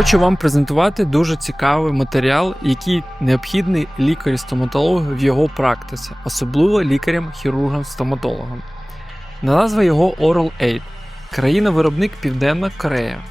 Хочу вам презентувати дуже цікавий матеріал, який необхідний лікарю-стоматологу в його практиці, особливо лікарям-хірургам-стоматологам. Назва його Oral Aid. Країна-виробник Південна Корея.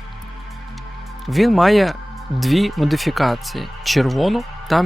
Він має дві модифікації: червону та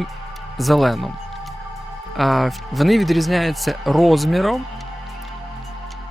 зелену. Вони відрізняються розміром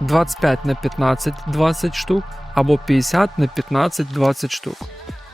25 на 15 20 штук або 50 на 15 20 штук.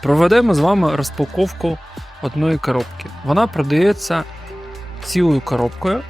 Проведемо з вами розпаковку одної коробки. Вона продається цілою коробкою,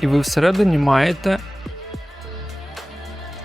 і ви всередині маєте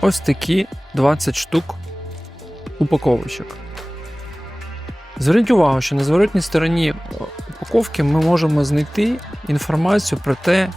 ось такі 20 штук упаковочок. Зверніть увагу, що на зворотній стороні упаковки ми можемо знайти інформацію про те,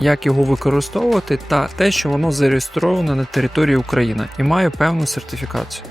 як його використовувати, та те, що воно зареєстроване на території України і має певну сертифікацію.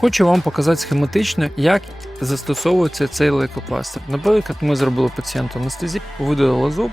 Хочу вам показати схематично, як застосовується цей лейкопластир. Наприклад, ми зробили пацієнту анестезію, видалили зуб,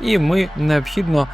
і ми необхідно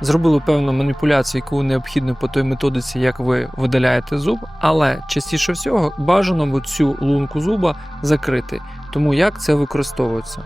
зробили певну маніпуляцію, яку необхідно по той методиці, як ви видаляєте зуб, але частіше всього бажано цю лунку зуба закрити. Тому як це використовується?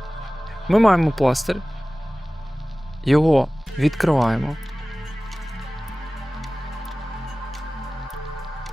Ми маємо пластир, його відкриваємо.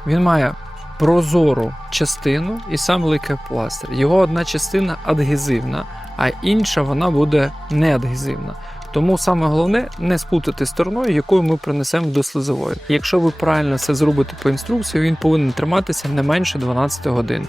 Він має прозору частину і сам лейкопластир. Його одна частина адгезивна, а інша вона буде неадгезивна. Тому саме головне не спутати стороною, якою ми принесемо до слизової. Якщо ви правильно все зробите по інструкції, він повинен триматися не менше 12 годин.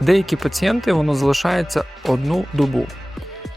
Деякі пацієнти воно залишається одну добу.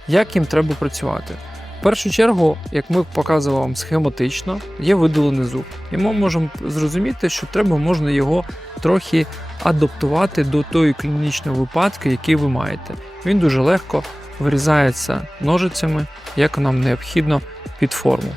Як їм треба працювати? В першу чергу, як ми показували вам схематично, є видалений зуб. І ми можемо зрозуміти, що треба можна його трохи адаптувати до тої клінічної випадки, який ви маєте. Він дуже легко вирізається ножицями, як нам необхідно під форму.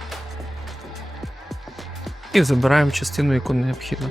І забираємо частину, яку необхідно.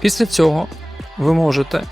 Після цього ви можете,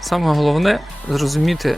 саме головне, зрозуміти,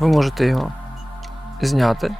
ви можете його зняти.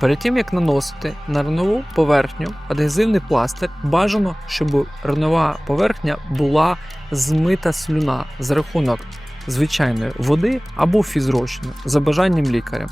Перед тим як наносити на ранову поверхню адгезивний пластир, бажано, щоб ранова поверхня була змита слюна за рахунок звичайної води або фізрозчину за бажанням лікаря.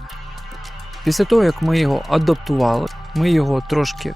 Після того, як ми його адаптували, ми його трошки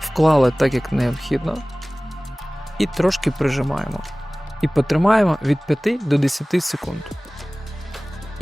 вклали так, як необхідно, і трошки прижимаємо. І потримаємо від 5 до 10 секунд.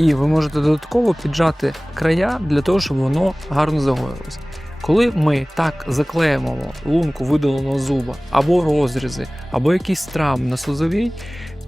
І ви можете додатково піджати края для того, щоб воно гарно загоїлося. Коли ми так заклеїмо лунку видаленого зуба, або розрізи, або якийсь травм на слозовій,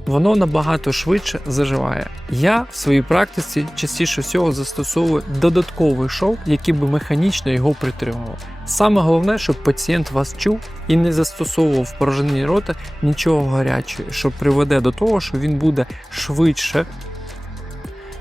воно набагато швидше заживає. Я в своїй практиці частіше всього застосовую додатковий шов, який би механічно його притримував. Саме головне, щоб пацієнт вас чув і не застосовував в порожнині рота нічого гарячого, що приведе до того, що він буде швидше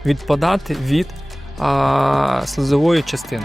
відпадати від а, слизової частини.